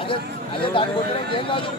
అదే అదే దాని కొట్టిన ఏం కాదు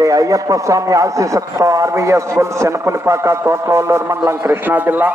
శ్రీ అయ్యప్ప స్వామి ఆశీస్సులతో ఆర్వీఎస్ బుల్ శనపులిపాక తోటలూరు మండలం కృష్ణా జిల్లా.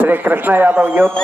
శ్రీ కృష్ణ యాదవ్ యూత్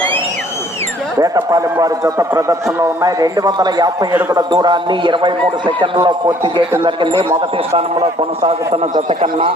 వేటపాలెం వారి జత ప్రదర్శనలో ఉన్నాయి. రెండు వందల యాభై అడుగుల దూరాన్ని ఇరవై మూడు సెకండ్లలో పూర్తి చేయడం జరిగింది. మొదటి స్థానంలో కొనసాగుతున్న జత కన్నా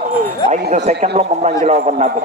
ఐదు సెకండ్ల ముందంజలో ఉన్నది.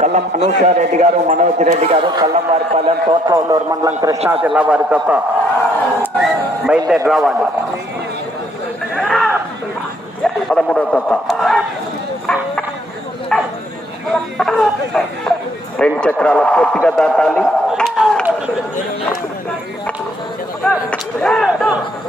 కల్లం అనూషారెడ్డి గారు మనోజ్ రెడ్డి గారు కల్లం వారిపాలెం తోటలూరు మండలం కృష్ణా జిల్లా వారి జత బయలుదేరి రావాలి. పదమూడవ జత రెండు చక్రాల పూర్తిగా దాటాలి.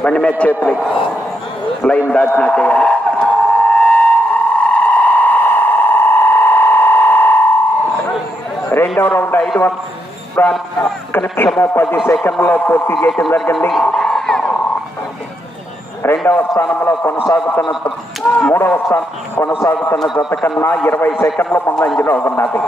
బండి మీద చేతులు లైన్ దాటినా చేయాలి. రెండవ రౌండ్ ఐదు వందల ఒక్క నిమిషము పది సెకండ్లో పూర్తి చేయడం జరిగింది. రెండవ స్థానంలో కొనసాగుతున్న మూడవ స్థానం కొనసాగుతున్న జత కన్నా ఇరవై సెకండ్లు ముందంజలో ఉన్నది.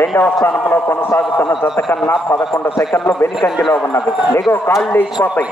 రెండవ స్థానంలో కొనసాగుతున్న జత కన్నా పదకొండు సెకండ్లు వెనుకంజలో ఉన్నది. ఎగో కాళ్ళు లేచిపోతాయి.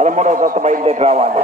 పదమూడవ జత బయలుదేరి రావాలి.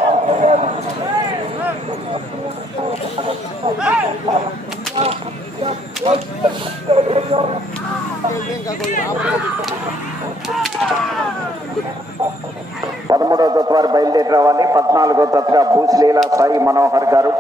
పదమూడవ తత్వ వారు బయలుదేరి రావాలి. పద్నాలుగో తత్వ భూశ్లీల సాయి మనోహర్ గారు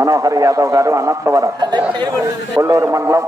మనోహర్ యాదవ్ గారు అనంతవరం కొల్లూరు మండలం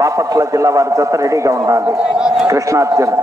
బాపట్ల జిల్లా వారి జత రెడీగా ఉండాలి. కృష్ణార్జున్.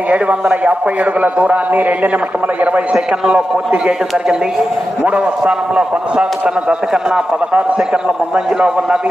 మూడవ ఏడు వందల యాభై అడుగుల దూరాన్ని రెండు నిమిషముల ఇరవై సెకండ్లలో పూర్తి చేయడం జరిగింది. మూడవ స్థానంలో కొనసాగుతున్న దశ కన్నా పదహారు సెకండ్ల ముందంజలో ఉన్నది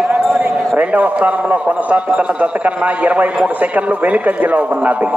రెండవ స్థానంలో కొనసాగుతున్న దశ కన్నా ఇరవై మూడు సెకండ్లు వెనుకంజలో ఉన్నది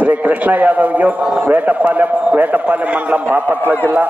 శ్రీ కృష్ణ యాదవ్ యూత్ వేటపాలెం వేటపాలెం మండలం బాపట్ల జిల్లా.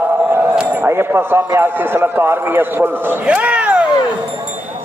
అయ్యప్ప స్వామి ఆశీస్సులతో ఆర్వీఎస్ బుల్స్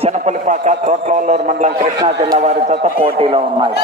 చిన్నపల్లిపాక తోట్లవల్లూరు మండలం కృష్ణా జిల్లా వారి చేత పోటీలో ఉన్నాయి.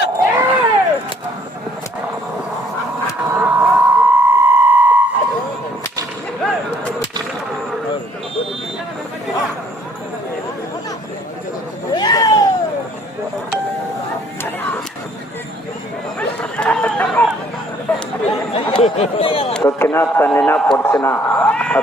తొక్కినా తన్నినా పొడిచినా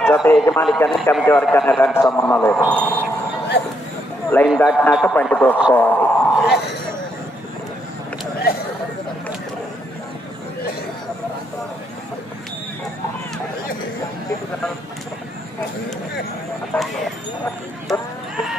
జత యజమానికి కానీ కమిటీ వారికి కానీ ఎలాంటి సంబంధం లేదు. లైన్ దాటినాక పంటి తోసుకోవాలి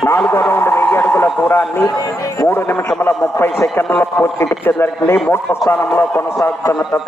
నాలుగో రౌండ్ వెయ్యి అడుగుల దూరాన్ని మూడు నిమిషముల ముప్పై సెకండ్ల పూర్తి చేయడం జరిగింది. మూడో స్థానంలో కొనసాగుతున్న జత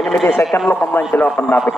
ఎనిమిది సెకండ్లు ముందంజలో ఉన్నారు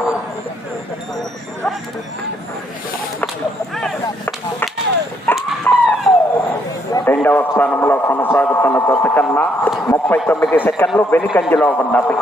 రెండవ స్థానంలో కొనసాగుతున్న జత కన్నా ముప్పై తొమ్మిది సెకండ్లు వెనుకంజలో ఉన్నవి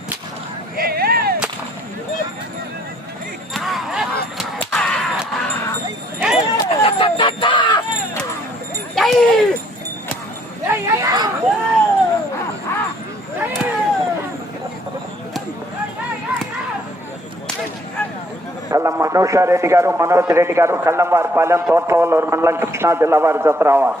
కళ్ళం మనోషారెడ్డి గారు మనోజ్ రెడ్డి గారు కళ్ళం వారిపాలెం తోటలవల్లూరు మండలం కృష్ణా జిల్లా వారి జత రావాలి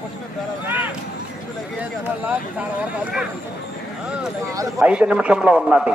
పొట్టుకుని చాలా వరకు ఐదు నిమిషంలో ఉన్నది.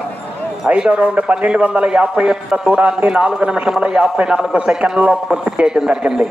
ఐదో రౌండ్ పన్నెండు వందల యాభై ఒక్క దూరాన్ని నాలుగు నిమిషముల యాభై నాలుగు సెకండ్లలో పూర్తి చేయడం జరిగింది.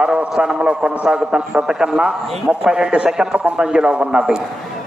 ఆరవ స్థానంలో కొనసాగుతున్న జతకన్నా ముప్పై రెండు సెకండ్ల ముందంజలో ఉన్నది.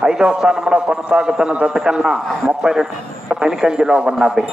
ఐదవ స్థానంలో కొనసాగుతున్న జతకన్నా ముప్పై రెండు వెనుకంజలో ఉన్నది.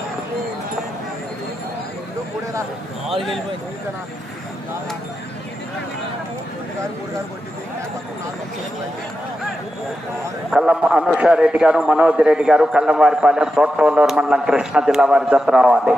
కళ్ళం అనుషారెడ్డి గారు మనోజ్ రెడ్డి గారు కళ్ళంవారిపాలెం తోటవల్లూరు మండలం కృష్ణా జిల్లా వారి జత రావాలి.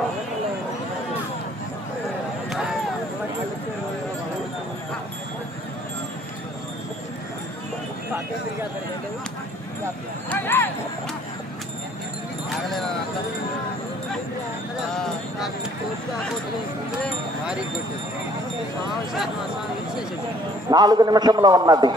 నాలుగు నిమిషంలో ఉన్నది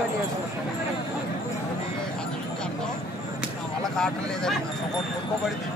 వాళ్ళ కాటం లేదని కొనుక్కోబడితే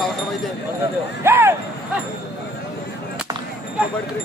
అవసరమైతే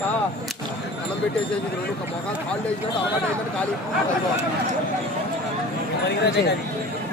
కా అన్నం పెట్టేసేసి రెండు ఒక మొఖాలు కాళ్ళు వేసినట్టు అలవాటు అయిందంటే ఖాళీ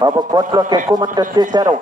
బాబు కోర్టులోకి ఎక్కువ మంది వచ్చేసారు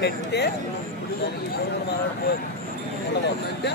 పెట్టే మనకి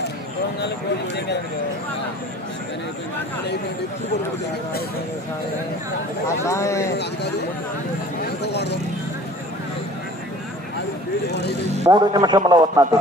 మూడు నిమిషంలో ఉన్నది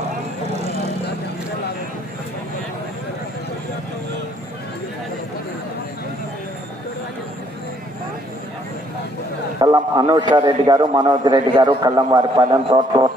కళ్ళం అనూషారెడ్డి గారు మనోజ్ రెడ్డి గారు కళ్ళం వారిపాలెం తోట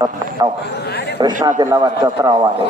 కృష్ణా జిల్లా వారి జత రావాలి.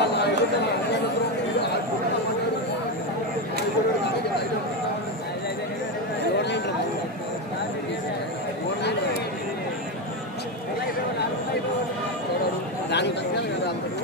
దానికి తగ్గాలి కదా అందరూ?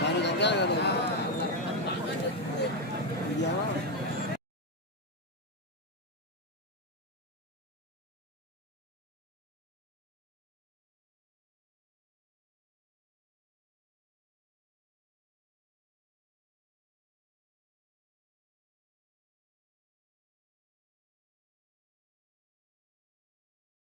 దానికి తగ్గాలి కదా?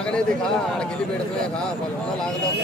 లాగలేదు కా? ఆడకి వెళ్ళి పెడతలే కా? వాళ్ళు ఉన్న లాగదాం.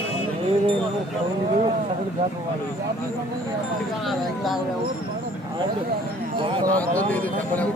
లేదు చెప్పలేము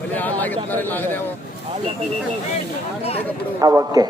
మళ్ళీ ఆడ లాగెత్తున్నారని లాగదేమో లేకప్పుడు ఆ, ఓకే.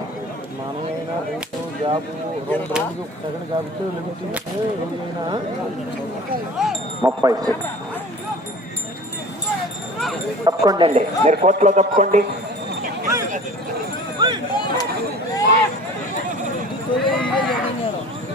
ముప్పై తప్పుకోండి అండి మీరు కోర్టులో తప్పుకోండి.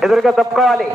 ఎదురుగా తప్పుకోవాలి.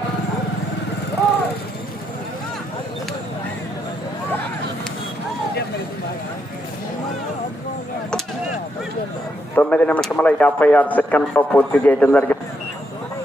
తొమ్మిది నిమిషముల యాభై ఆరు సెకండ్స్లో పూర్తి చేయడం జరిగింది.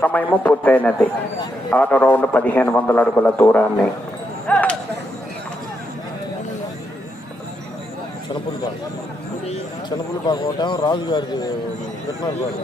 సమయము పూర్తయినది. ఆట రౌండ్ పదిహేను వందల అడుగుల దూరాన్ని చిన్నపుల్లిపాక చిన్నపుల్లిపాక ఒకటేమో రాజు గారికి పెట్టినారు బాగా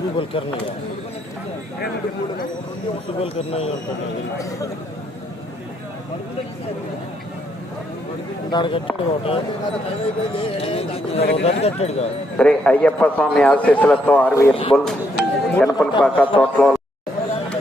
సూబల్ కిరణయ్య సూబల్ కిరణయ్య అంటున్నాడు దాని కట్టాడు ఒకటి దాన్ని కట్టాడు కాదు శ్రీ అయ్యప్ప స్వామి ఆశీస్సులతో ఆర్వీఎస్ బుల్ జనపల్పాక తోటలో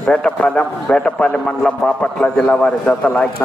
వేటపాలెం వేటపాలెం మండలం బాపట్ల జిల్లా వారి జత లాగిన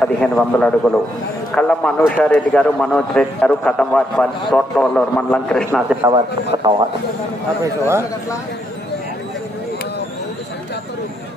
పదిహేను వందల అడుగులు. కళ్ళం అనూషారెడ్డి గారు మనోజ్ రెడ్డి గారు కటంవారిపాలెం తోటలో మండలం కృష్ణా జిల్లా వారి